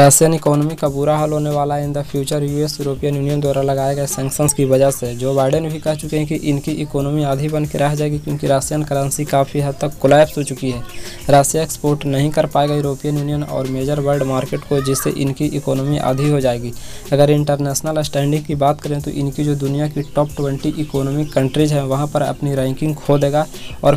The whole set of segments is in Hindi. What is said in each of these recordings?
रशियन इकोनॉमी का बुरा हाल होने वाला है। In the future US European Union द्वारा लगाए गए सैंक्शंस की वजह से, जो बाइडेन भी कह चुके हैं कि इनकी इकोनॉमी आधी बन के रह जाएगी क्योंकि रशियन करेंसी काफ़ी हद तक कोलैप्स हो चुकी है। रशिया एक्सपोर्ट नहीं कर पाएगा यूरोपियन यूनियन और मेजर वर्ल्ड मार्केट को, जिससे इनकी इकोनॉमी आधी हो जाएगी। अगर इंटरनेशनल स्टैंडिंग की बात करें तो इनकी जो दुनिया की टॉप ट्वेंटी इकोनॉमिक कंट्रीज़ हैं, वहाँ पर अपनी रैंकिंग खो देगा और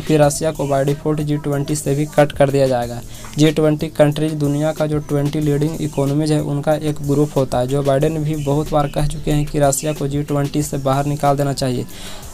फिर रशिया को बाई डिफ़ॉल्ट जी से भी कट कर दिया जाएगा। जी ट्वेंटी कंट्रीज़ दुनिया का जो ट्वेंटी लीडिंग इकोनॉमीज है, उनका एक ग्रुप होता है। जो बाइडेन भी बहुत बार कह चुके हैं कि रशिया को जी ट्वेंटी से बाहर निकाल देना चाहिए।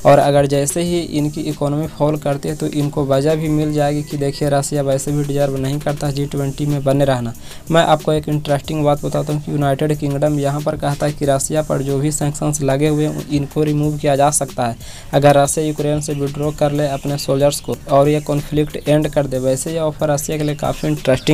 और अगर जैसे ही इनकी इकोनॉमी फॉल करती है तो इनको वजह भी मिल जाएगी कि देखिए रसिया वैसे भी डिजर्व नहीं करता जी ट्वेंटी में बने रहना। मैं आपको एक इंटरेस्टिंग बात बताता हूँ कि यूनाइटेड किंगडम यहाँ पर कहता है कि रसिया पर जो भी सेंक्शंस लगे हुए हैं, इनको रिमूव किया जा सकता है। अगर रसिया यूक्रेन से विड्रॉ कर ले अपने सोल्जर्स को और ये कॉन्फ्लिक्ट एंड कर दे, वैसे ये ऑफ़र रसिया के लिए काफ़ी इंटरेस्टिंग